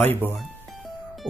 ආයිබෝන්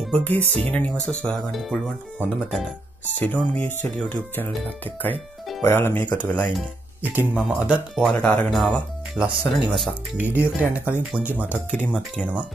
ඔබගේ සිහින නිවස සොයාගන්න පුළුවන් හොඳම තැන සිලෝන් විේශල් YouTube චැනල එකත් එක්කයි ඔයාල මේකතු වෙලා ඉන්න. ඉතින් මම අදත් ඔයාලට අරගෙනාව ලස්සන නිවසක්. වීඩියකට යන්න කලින් පුංචි මතක් කිරීමත් තියෙනවා.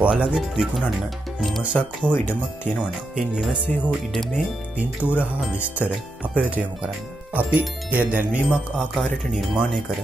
ඔයාලගෙත් විකුණන්න නිවසක් හෝ ඉඩමක් තියෙනවන ඒ නිවසේ හෝ ඉඩමේ පින්තූර හා විස්තර අප වෙතයමු කරන්න. අපි එය දැන්වීමක් ආකාරයට නිර්මාණය කර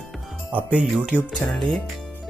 අපේ YouTube චැනලේ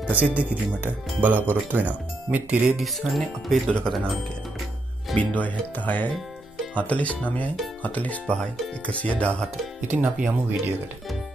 ප්‍රසිද්ධ කිරීමට බලාපොරොත්තු වෙන මේ තිරේ දිස්වන්නේ අපේ දුරකථනාන්කය බින්දුව හැත්ත හයයි හතලිස් නමයයි හතලිස් පහයි එකසිය දාහත. ඉතින් අපි යමු වීඩියකට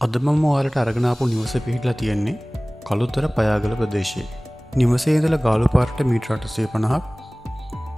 අදමම වාලට අරගනාපු නිවස පිහිටලා තියෙන්නේ කළුතර පයාගල ප්‍රදේශයේ නිවසේදල ගාලු පාර්ට මීට්‍රටසේ පණහක්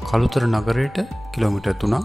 කළුතර නගරයට කිලෝමිට තුනා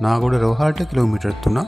නාගොඩ රෝහාට කිලෝමිටර් තුන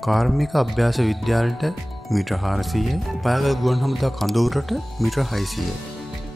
කාර්මික අභ්‍යාස විද්‍යාලට මිට හාරසීය පෑගල් ගුවන් හමුදා කඳවුරට මිට හයිසිය.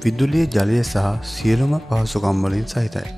විදුලිය ජලය සහ සියලුම පහසුකම්වලින් සහිතයි.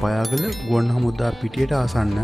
පයාගල ගුවන් හමුදා පිටියට ආසන්න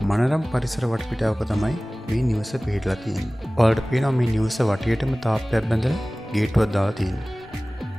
මනරම් පරිසර වටපිටාවක තමයි මේ නිවස පිහිටලතින්. ඔලට පේනම් මේ නිවස වටියටම තාපයක් බැඳ ගේටුවත් දාතින්.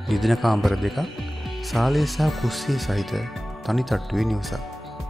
නිදින කාම්බර දෙකක් සාලේසා කුස්සේ සහිත තනි තට්ටුවේ නිවසක්.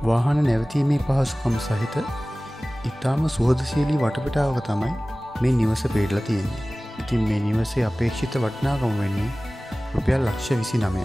වාහන නැවතීමේ පහසුකම් සහිත ඉතාම සුහදශීලී වටපිටාවක තමයි මේ නිවස පේටල තියෙන්නේ. ඉතින් මේ නිවසේ අපේක්ෂිත වටනාගම වෙන්නේ රුපියල් ලක්ෂ විසි නමය.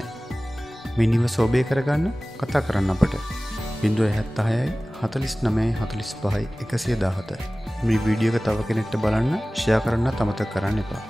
මේ නිවස ඔබේ කරගන්න කතා කරන්න අපට බිඳුව හැත්තහයයි හතලිස් නමයි හතලිස් පහයි එකසිය දාහත මේ වීඩියක තව කෙනෙක්ට බලන්න ෂය කරන්න තමත කරන්න එපා.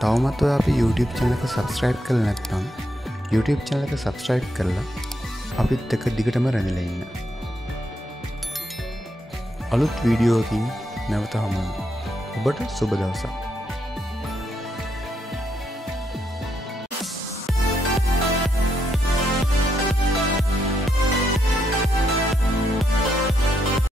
තවමත් ඔය අපි YouTube චනක සබස්ක්‍රයිබ් කළ නැත්නම් YouTube චැනල එක සබස්ක්‍රයිබ් කරලා අපිත් එක දිගටම රැඳල ඉන්න. අලුත් වීඩියෝකින් නැවත හමුුණ ඔබට සුබදවසක්